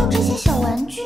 就这些小玩具。